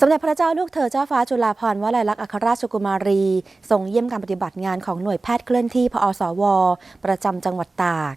สมเด็จพระเจ้าลูกเธอเจ้าฟ้าจุฬาภรณ์วลัยลักษณ์อัครราชกุมารีทรงเยี่ยมการปฏิบัติงานของหน่วยแพทย์เคลื่อนที่พอสว ประจำจังหวัดตาก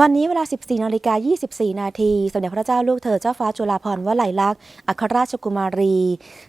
วันนี้เวลา 14นาฬิกา24 นาทีสมเด็จพระเจ้าลูกเธอเจ้าฟ้าจุฬาภรณ์วลัยลักษณ์อัครราชกุมารี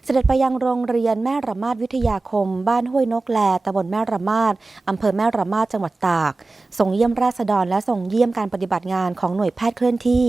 เสด็จไปยังโรงเรียนแม่ระมาดวิทยาคม บ้านห้วยนกแลตำบลแม่ระมาดอำเภอแม่ระมาดจังหวัดตากส่งเยี่ยมราษฎรและส่งเยี่ยมการปฏิบัติงานของหน่วยแพทย์เคลื่อนที่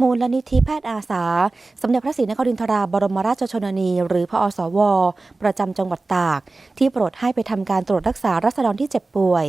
มูลนิธิแพทย์อาสา สมเด็จพระศรีนครินทราบรมราชชนนี หรือพอสว ประจำจังหวัดตาก ที่โปรดให้ไปทำการตรวจรักษาราษฎรที่เจ็บป่วย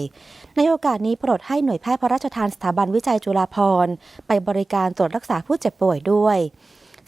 ในโอกาสนี้โปรดให้หน่วยแพทย์พระราชทานสถาบันวิจัยจุฬาภรณ์ไปบริการตรวจรักษาผู้เจ็บป่วยด้วย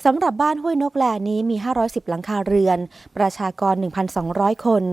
สำหรับบ้านห้วยนกแลนี้มี 510 หลังคาเรือน ประชากร 1,200 คน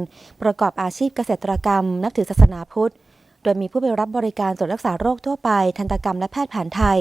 ประกอบอาชีพเกษตรกรรม นับถือศาสนาพุทธ โดยมีผู้ไปรับบริการตรวจรักษาโรคทั่วไปทันตกรรมและแพทย์แผนไทย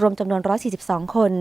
รวมจำนวน 142 คน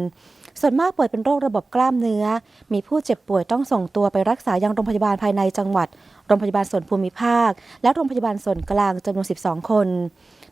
ส่วนมากป่วยเป็นโรคระบบกล้ามเนื้อ มีผู้เจ็บป่วยต้องส่งตัวไปรักษายังโรงพยาบาลภายในจังหวัด โรงพยาบาลส่วนภูมิภาค และโรงพยาบาลส่วนกลางจำนวน 12 คน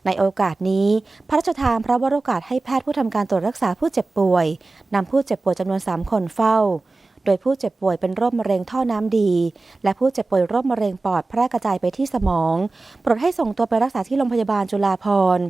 ในโอกาสนี้ พระราชทานพระวโรกาสให้แพทย์ผู้ทำการตรวจรักษาผู้เจ็บป่วยนำผู้เจ็บป่วยจำนวน 3 คนเฝ้า โดยผู้เจ็บป่วยเป็นโรคมะเร็งท่อน้ำดี และผู้เจ็บป่วยโรคมะเร็งปอดแพร่กระจายไปที่สมองโปรดให้ส่งตัวไปรักษาที่โรงพยาบาลจุฬาภรณ์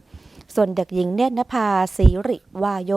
ส่วนเด็กหญิงเนตรนภาศีริวาโย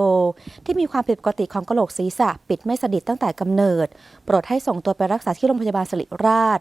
ที่มีความผิดปกติของกระโหลกศีรษะ ปิดไม่สนิทตั้งแต่กำเนิด โปรดให้ส่งตัวไปรักษาที่โรงพยาบาลสิริราช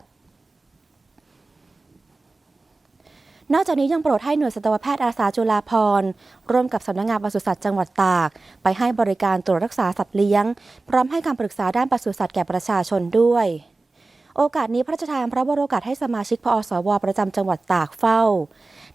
นอกจากนี้ยังโปรดให้หน่วยสัตวแพทย์อาสาจุฬาภรร่วมกับสำนักงานปศุสัตว์จังหวัดตาก ไปให้บริการตรวจรักษาสัตว์เลี้ยง พร้อมให้คำปรึกษาด้านปศุสัตว์แก่ประชาชนด้วย โอกาสนี้พระราชทานพระวโรกาสให้สมาชิกพอสว ประจำจังหวัดตากเฝ้า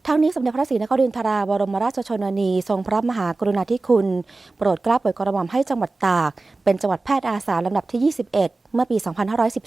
ทั้งนี้สมเด็จพระศรีนครินทราบรมราชชนนี ทรงพระมหากรุณาธิคุณ โปรดเกล้าโปรดกระหม่อมให้จังหวัดตาก เป็นจังหวัดแพทย์อาสาลำดับที่ 21 เมื่อปี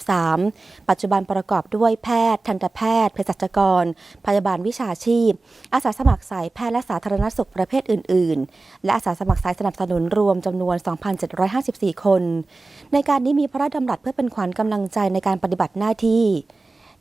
2513 ปัจจุบันประกอบด้วยแพทย์ ทันตแพทย์ เภสัชกร พยาบาลวิชาชีพ อาสาสมัครสายแพทย์และสาธารณสุขประเภทอื่น ๆ และอาสาสมัครสายสนับสนุนรวมจำนวน 2,754 คน ในการนี้มีพระราชดำรัสเพื่อเป็นขวัญกำลังใจในการปฏิบัติหน้าที่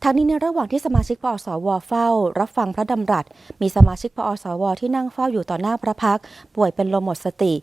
ทั้งนี้ในระหว่างที่สมาชิกปอสวเฝ้า รับฟังพระดำรัส มีสมาชิกปอสวที่นั่งเฝ้าอยู่ต่อหน้าพระพักป่วยเป็นลมหมดสติ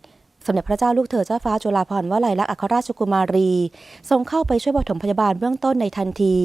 สมเด็จพระเจ้าลูกเธอเจ้าฟ้าจุฬาภรณ์วลัยลักษณ์อัครราชกุมารี ทรงเข้าไปช่วยปฐมพยาบาลเบื้องต้นในทันที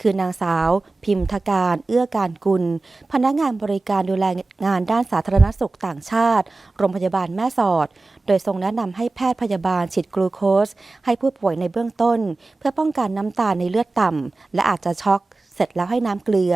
คือนางสาว พิมทการ เอื้อการกุล พนักงานบริการดูแลงานด้านสาธารณสุขต่างชาติ โรงพยาบาลแม่สอด โดยทรงแนะนำให้แพทย์พยาบาลฉีดกลูโคส ให้ผู้ป่วยในเบื้องต้น เพื่อป้องกันน้ำตาลในเลือดต่ำและอาจจะช็อกเสร็จแล้วให้น้ำเกลือ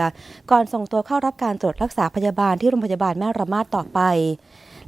ก่อนส่งตัวเข้ารับการตรวจรักษาพยาบาลที่โรงพยาบาลแม่ระมาดต่อไป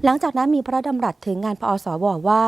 หลังจากนั้นมีพระดำรัสถึงงานพอสวว่า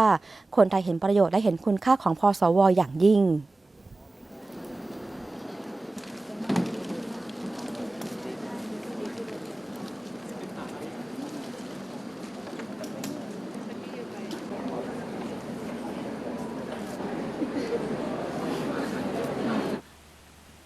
คนไทยเห็นประโยชน์และเห็นคุณค่าของพอสวอย่างยิ่ง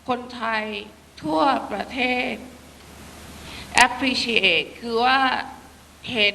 คนไทยทั่วประเทศ appreciate คือว่าเห็น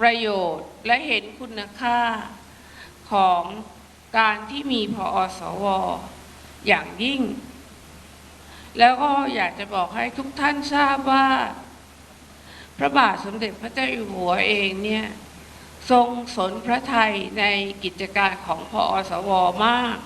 ประโยชน์และเห็นคุณค่าของการที่มีพอสว อย่างยิ่ง แล้วก็อยากจะบอกให้ทุกท่านทราบว่า พระบาทสมเด็จพระเจ้าอยู่หัวเองเนี่ยทรงสนพระไทยในกิจการของพอสวมาก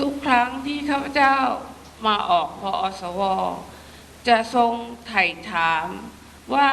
ทุกครั้งที่ข้าพเจ้ามาออกพอสว จะทรงไถ่ถามว่า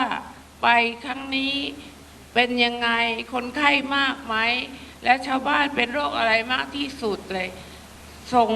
ไปครั้งนี้ เป็นยังไงคนไข้มากไหมและชาวบ้านเป็นโรคอะไรมากที่สุดเลย ทรง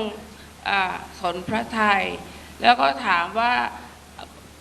สนพระไทย แล้วก็ถามว่า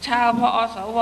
ชาวพอสว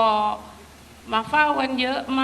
มาเฝ้ากันเยอะไหม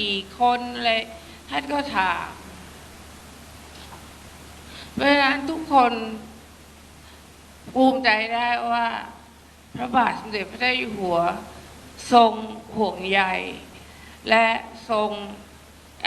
กี่คนเลยท่านก็ถามเพราะฉะนั้นทุกคนภูมิใจได้ว่า พระบาทสมเด็จพระเจ้าอยู่หัว ทรงห่วงใยและ ทรง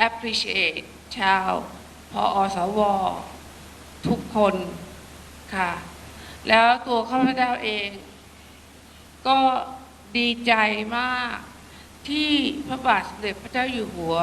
appreciate ชาวพออสว ทุกคนค่ะ แล้วตัวข้าพเจ้าเอง ก็ดีใจมากที่พระบาทสมเด็จพระเจ้าอยู่หัว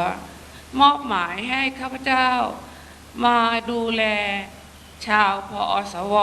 มอบหมายให้ข้าพเจ้ามาดูแลชาวพออสว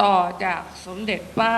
ต่อจากสมเด็จป้า